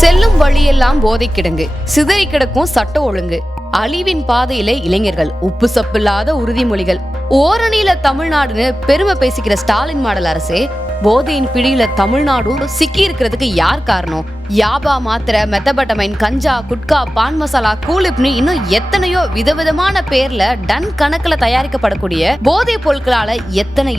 செல்லும் வழியெல்லாம் போதை கிடங்கு சிதறி கிடக்கும் சட்ட ஒழுங்கு. அழிவின் பாதையிலே இளைஞர்கள். உப்பு சப்பில்லாத உறுதிமொழிகள். ஓரணியில தமிழ்நாடுன்னு பெருமை பேசிக்கிற ஸ்டாலின் மாடல் அரசே போதையின் பிடியில தமிழ்நாடும் சிக்கி இருக்கிறதுக்கு யார் காரணம்? யாபா மாத்திரை மெத்தபட்டமைன் கஞ்சா குட்கா பான் மசாலா கூலிப்னு இன்னும் எத்தனையோ விதவிதமான பேர்ல டன் கணக்குல தயாரிக்கப்படக்கூடிய போதைப் பொருட்களால எத்தனை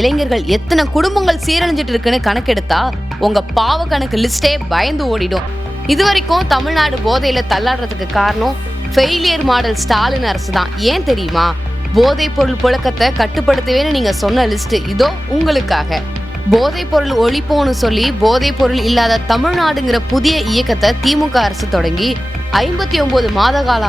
இளைஞர்கள் எத்தனை குடும்பங்கள் சீரழிஞ்சிட்டு இருக்குன்னு கணக்கெடுத்தா உங்க பாவ கணக்கு லிஸ்டே பயந்து ஓடிடும். இதுவரைக்கும் தமிழ்நாடு போதையில தள்ளாடுறதுக்கு காரணம் ஃபெயிலியர் மாடல் ஸ்டாலின் அரசு தான். ஏன் தெரியுமா? போதைப் பொருள் புழக்கத்தை கட்டுப்படுத்தவேன்னு நீங்க சொன்ன லிஸ்ட் இதோ உங்களுக்காக. போதைப் பொருள் ஒழிப்போன்னு சொல்லி போதைப் பொருள் இல்லாத தமிழ்நாடுங்கிற புதிய இயக்கத்தை திமுக அரசு தொடங்கி ஐம்பத்தி ஒன்பது மாத காலம்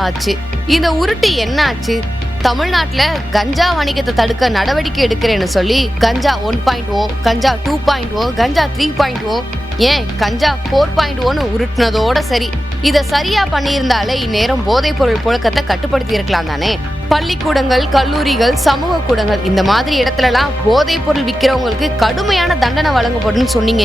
ஆச்சு. இந்த உருட்டு என்ன ஆச்சு? தமிழ்நாட்டுல கஞ்சா வணிகத்தை தடுக்க நடவடிக்கை எடுக்கிறேன்னு சொல்லி கஞ்சா ஒன் பாயிண்ட் ஓ கஞ்சா டூ பாயிண்ட் ஓ கஞ்சா த்ரீ பாயிண்ட் ஓ ஏன் கஞ்சா ஃபோர் பாயிண்ட் ஓன்னு உருட்டுனதோட சரி. இதை சரியா பண்ணியிருந்தாலே இந்நேரம் போதைப் பொருள் புழக்கத்தை கட்டுப்படுத்தி இருக்கலாம் தானே? பள்ளிக்கூடங்கள் கல்லூரிகள் சமூக கூடங்கள் இந்த மாதிரி இடத்துலலாம் போதைப் பொருள் விற்கிறவங்களுக்கு கடுமையான தண்டனை வழங்கப்படும் சொன்னீங்க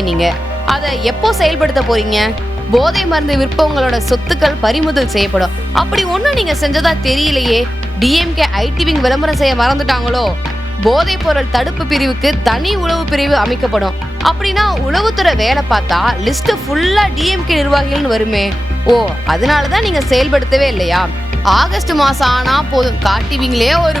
நீங்க. அதை எப்போ செயல்படுத்த போறீங்க? போதை மருந்து விற்பவங்களோட சொத்துக்கள் பறிமுதல் செய்யப்படும். அப்படி ஒன்றும் நீங்க செஞ்சதா தெரியலையே. டிஎம்கே ஐடி விங் விளம்பரம் செய்ய மறந்துட்டாங்களோ? போதைப் பொருள் தடுப்பு பிரிவுக்கு தனி உளவு பிரிவு அமைக்கப்படும். அப்படின்னா உளவுத்துறை வேலை பார்த்தா லிஸ்ட் ஃபுல்லா டிஎம்கே நிர்வாகிகள்னு வருமே. ஓ அதனால தான் நீங்க செயல்படுத்தவே இல்லையா? ஆகஸ்ட் மாசம் ஆனா போதும். காட்டுவீங்களே ஒரு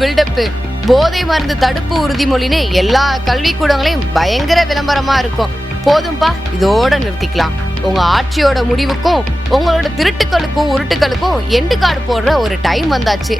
பில்டப் போதை மருந்து தடுப்பு உறுதிமொழின்னு எல்லா கல்விக்கூடங்களையும் பயங்கர விளம்பரமா இருக்கும். போதும்பா இதோட நிறுத்திக்கலாம். உங்க ஆட்சியோட முடிவுக்கும் உங்களோட திருட்டுக்களுக்கும் உருட்டுக்களுக்கும் எண்டு கார்டு போடுற ஒரு டைம் வந்தாச்சு.